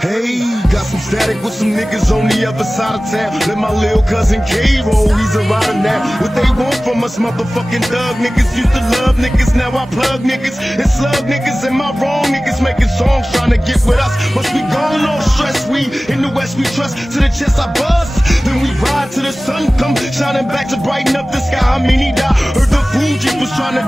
Hey, got some static with some niggas on the other side of town. Let my little cousin K roll, he's a rider now. What they want from us, motherfucking thug niggas. Used to love niggas, now I plug niggas. And slug niggas, and my wrong niggas making songs trying to get with us. Must be gone, no stress. We in the west, we trust. To the chest, I bust. Then we ride till the sun come, shining back to brighten up the sky. I mean, he died. Heard the Fugees was trying to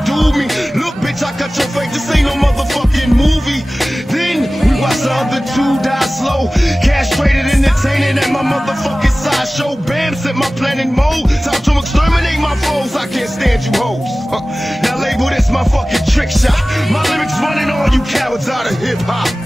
do me. Look, bitch, I cut your face. This ain't no motherfucking movie. Then we watch the other two die slow. Castrated, entertaining at my motherfucking sideshow. Bam, set my plan in mode. Time to exterminate my foes. I can't stand you hoes. Huh. Now label this my fucking trick shot. My lyrics running all you cowards out of hip hop.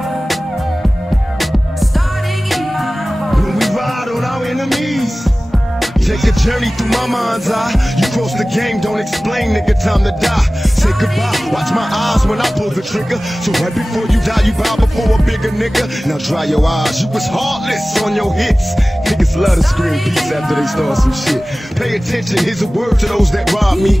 Journey through my mind's eye. You cross the game, don't explain, nigga. Time to die. Say goodbye. Watch my eyes when I pull the trigger. So right before you die, you bow before a bigger nigga. Now dry your eyes. You was heartless on your hits. Niggas love to scream peace after they start some shit. Pay attention. Here's a word to those that rob me.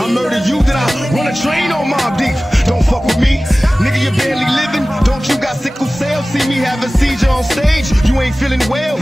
I murder you, then I run a train on Mobb Deep. Don't fuck with me, nigga. You barely living. Don't you got sickle cell? See me have a seizure on stage. You ain't feeling well.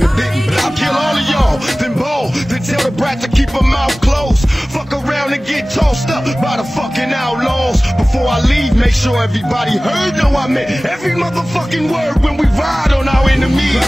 But I'll kill all of y'all. Then ball, then tell the brat to keep her mouth closed. Fuck around and get tossed up by the fucking outlaws. Before I leave, make sure everybody heard. No, I meant every motherfucking word when we ride on our enemies.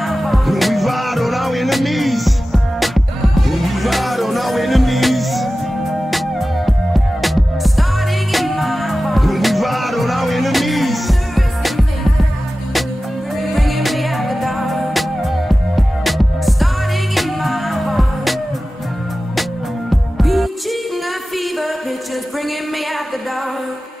pictures bringing me out the dark.